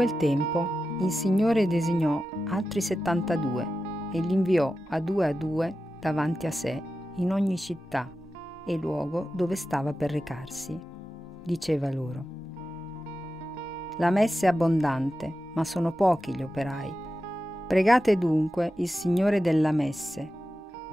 quel tempo il Signore designò altri 72 e li inviò a due a due davanti a sé in ogni città e luogo dove stava per recarsi. Diceva loro, La messa è abbondante, ma sono pochi gli operai. Pregate dunque il Signore della messe,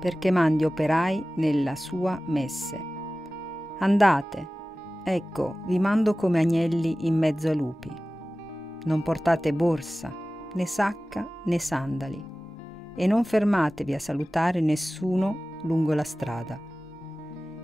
perché mandi operai nella sua messe. Andate, ecco, vi mando come agnelli in mezzo ai lupi. Non portate borsa, né sacca, né sandali, e non fermatevi a salutare nessuno lungo la strada.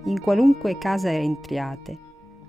In qualunque casa entriate,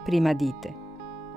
prima dite,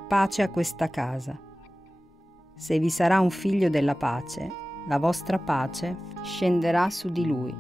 pace a questa casa. Se vi sarà un figlio della pace, la vostra pace scenderà su di lui,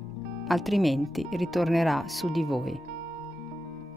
altrimenti ritornerà su di voi.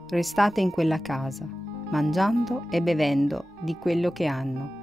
Restate in quella casa, mangiando e bevendo di quello che hanno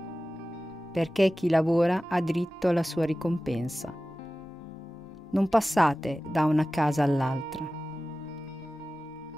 perché chi lavora ha diritto alla sua ricompensa. Non passate da una casa all'altra.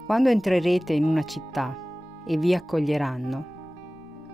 Quando entrerete in una città e vi accoglieranno,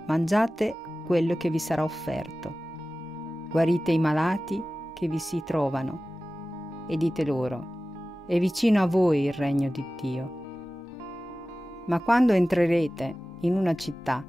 mangiate quello che vi sarà offerto, guarite i malati che vi si trovano e dite loro, è vicino a voi il regno di Dio. Ma quando entrerete in una città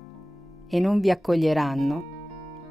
e non vi accoglieranno,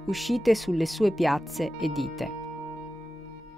uscite sulle sue piazze e dite,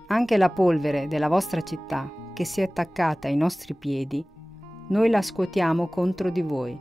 anche la polvere della vostra città che si è attaccata ai nostri piedi, noi la scuotiamo contro di voi.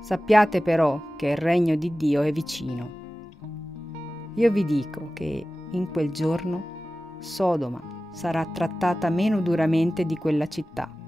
Sappiate però che il regno di Dio è vicino. Io vi dico che in quel giorno Sodoma sarà trattata meno duramente di quella città.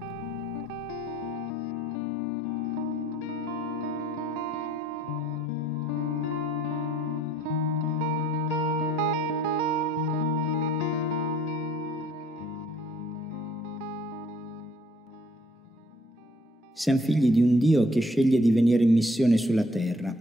Siamo figli di un Dio che sceglie di venire in missione sulla terra.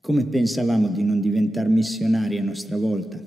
Come pensavamo di non diventare missionari a nostra volta?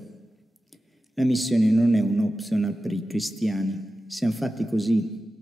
La missione non è un optional per i cristiani, siamo fatti così,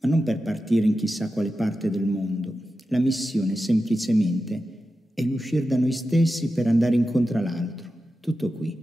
ma non per partire in chissà quale parte del mondo. La missione semplicemente è l'uscire da noi stessi per andare incontro all'altro. Tutto qui.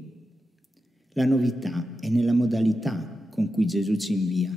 La novità è nella modalità con cui Gesù ci invia.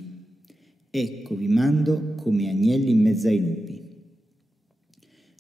Ecco vi mando come agnelli in mezzo ai lupi.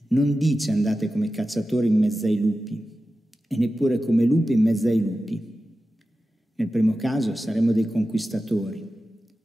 Non dice andate come cacciatori in mezzo ai lupi e neppure come lupi in mezzo ai lupi. Nel primo caso saremo dei conquistatori,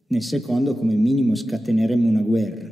nel secondo come minimo scateneremo una guerra.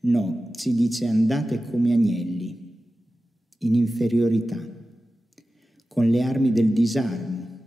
No, ci dice andate come agnelli, in inferiorità, con le armi del disarmo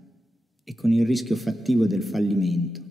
e con il rischio fattivo del fallimento.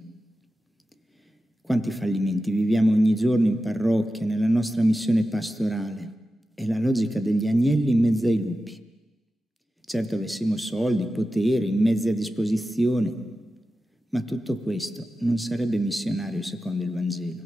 Quanti fallimenti viviamo ogni giorno in parrocchia, nella nostra missione pastorale. È la logica degli agnelli in mezzo ai lupi. Certo avessimo soldi, potere, mezzi a disposizione, ma tutto questo non sarebbe missionario secondo il Vangelo.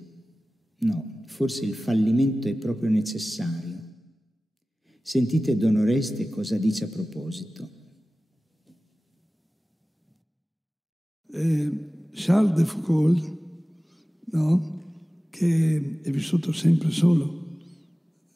No, forse il fallimento è proprio necessario. Sentite Don Oreste cosa dice a proposito. Eh, Charles de Foucault no? che è vissuto sempre solo,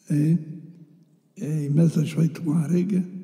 eh? In mezzo ai suoi tuareg,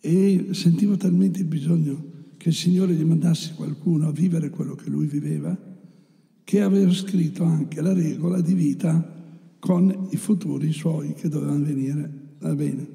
e sentiva talmente il bisogno che il Signore gli mandasse qualcuno a vivere quello che lui viveva, che aveva scritto anche la regola di vita con i futuri suoi che dovevano venire. Va bene,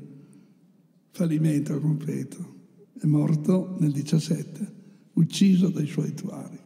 fallimento completo. È morto nel 17, ucciso dai suoi tuari.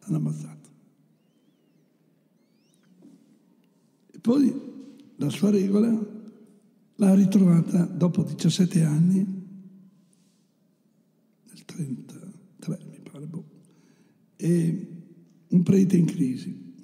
Hanno ammazzato. Poi la sua regola l'ha ritrovata dopo 17 anni, nel 33 mi pare, boh, e un prete in crisi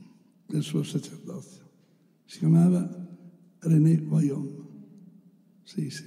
del suo sacerdozio. Si chiamava René Voyon. Sì, sì.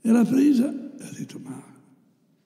E l'ha presa e ha detto, ma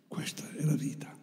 questa è la vita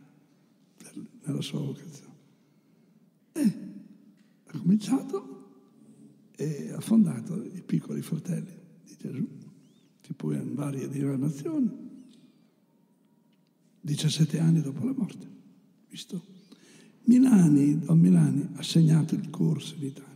nella sua vocazione. E ha cominciato e ha fondato i piccoli fratelli di Gesù, che poi hanno varie diramazioni, 17 anni dopo la morte, visto? Milani, Don Milani ha segnato il corso in Italia.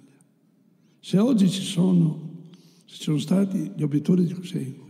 Se oggi ci sono, se ci sono stati gli obiettori di coscienza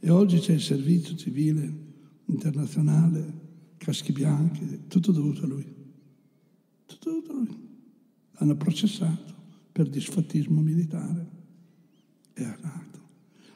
E oggi c'è il servizio civile internazionale, caschi bianchi, tutto dovuto a lui. Tutto dovuto a lui. L'hanno processato per disfattismo militare e ha nato.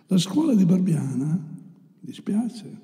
La scuola di Barbiana, mi dispiace,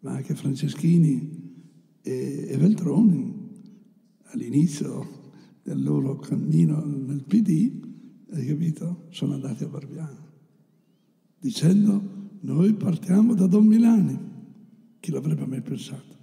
ma anche Franceschini e, e Veltroni all'inizio del loro cammino nel PD, hai capito? Sono andati a Barbiana, dicendo noi partiamo da Don Milani. Chi l'avrebbe mai pensato?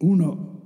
Uno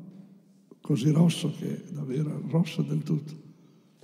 così rosso che davvero rosso del tutto,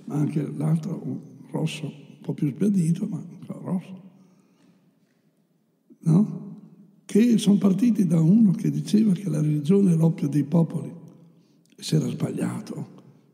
ma anche l'altro un rosso un po' più sbiadito, ma rosso. No? Che sono partiti da uno che diceva che la religione è l'oppio dei popoli. E si era sbagliato,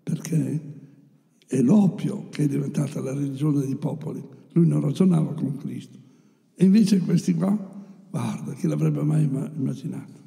perché è l'oppio che è diventata la religione dei popoli. Lui non ragionava con Cristo. E invece questi qua, guarda, chi l'avrebbe mai immaginato?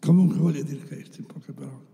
Comunque voglio dire questo in poche parole.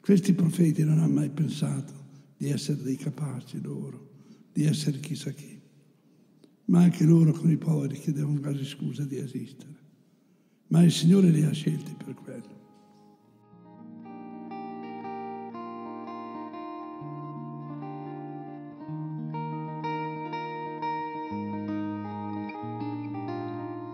Questi profeti non hanno mai pensato di essere dei capaci loro, di essere chissà chi. Ma anche loro con i poveri chiedevano quasi scusa di esistere. Ma il Signore li ha scelti per quello.